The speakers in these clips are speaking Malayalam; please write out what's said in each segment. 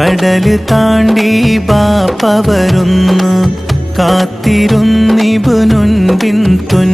കടൽ താണ്ടി ബാപ്പ വരുന്നു. കാത്തിരുന്നിബുനുൻ തുൻ.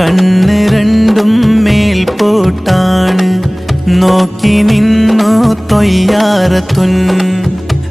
കണ്ണ് രണ്ടും മേൽപോട്ടാണ് നോക്കി നിന്നു തൊയ്യാറത്തുൻ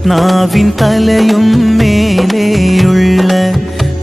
നാവിൻ തലയും മേലെയുള്ള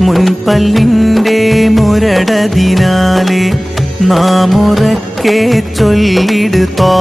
മുൻപല്ലിന്റെ മുരടതിനാലെ നാമുറക്കെ ചൊല്ലിട് തോ.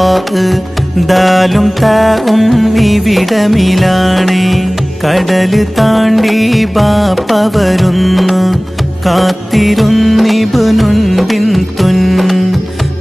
ദാലും താവും ഇവിടമിലാണേ. കടൽ താണ്ടി ബാപ്പ വരുന്നു. കാത്തിരുന്നിബുനുണ്ടിൻ തുൻ.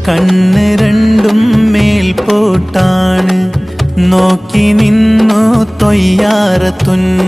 കണ്ണ് രണ്ടും മേൽപോട്ടാണ് നോക്കി നിന്നു തൊയ്യാറത്തുൻ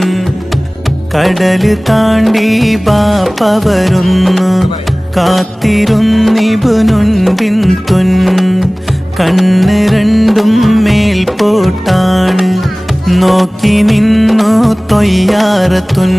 കടൽ താണ്ടി ബാപ്പ വരുന്നു. കാത്തിരുന്നിബുനുണ്ടിൻ തുൻ. കണ്ണ് നോക്കി നിന്നു തൊയ്യാറത്തുൻ.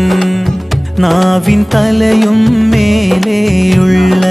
നാവിൻ തലയും മേലെയുള്ള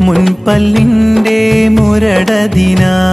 മുൻപല്ലിന്റെ മുരടതിനാലെ